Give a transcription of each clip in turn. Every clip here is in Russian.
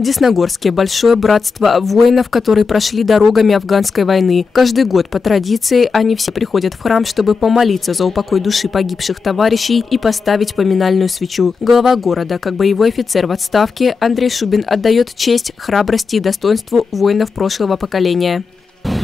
Десногорске большое братство воинов, которые прошли дорогами афганской войны. Каждый год по традиции они все приходят в храм, чтобы помолиться за упокой души погибших товарищей и поставить поминальную свечу. Глава города, как боевой офицер в отставке, Андрей Шубин отдает честь, храбрости и достоинству воинов прошлого поколения.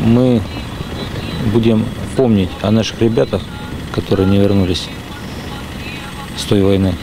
Мы будем помнить о наших ребятах, которые не вернулись с той войны.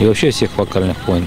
И вообще всех локальных войн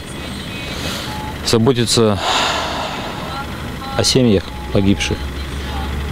заботиться о семьях погибших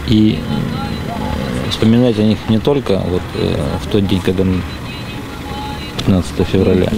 и вспоминать о них не только вот э, в тот день, когда мы 15 февраля,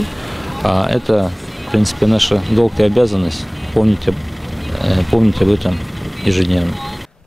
а это, в принципе, наша долг и обязанность помнить об, э, помнить об этом ежедневно.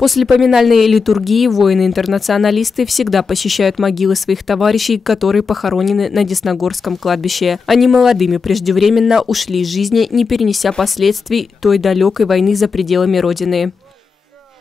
После поминальной литургии воины-интернационалисты всегда посещают могилы своих товарищей, которые похоронены на Десногорском кладбище. Они молодыми преждевременно ушли из жизни, не перенеся последствий той далекой войны за пределами Родины.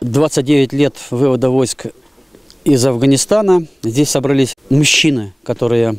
29 лет вывода войск из Афганистана. Здесь собрались мужчины, которые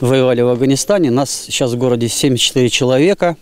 воевали в Афганистане. Нас сейчас в городе 74 человека.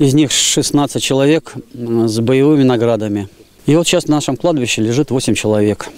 Из них 16 человек с боевыми наградами. И вот сейчас на нашем кладбище лежит 8 человек.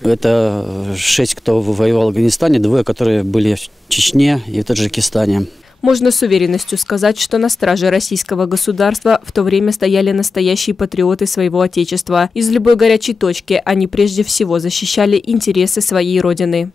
Это 6, кто воевал в Афганистане, двое, которые были в Чечне и в Таджикистане. Можно с уверенностью сказать, что на страже российского государства в то время стояли настоящие патриоты своего отечества. Из любой горячей точки они прежде всего защищали интересы своей родины.